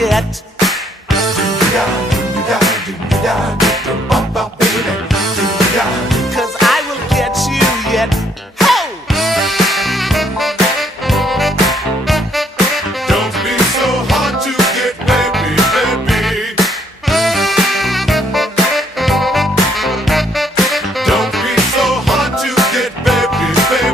yet. Cause I will get you yet.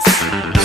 steps.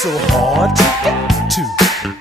so hard to.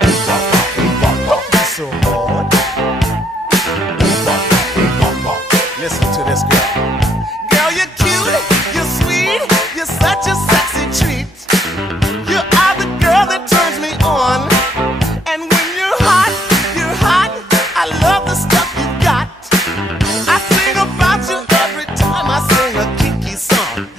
It's so hard. Listen to this girl. Girl, you're cute, you're sweet, you're such a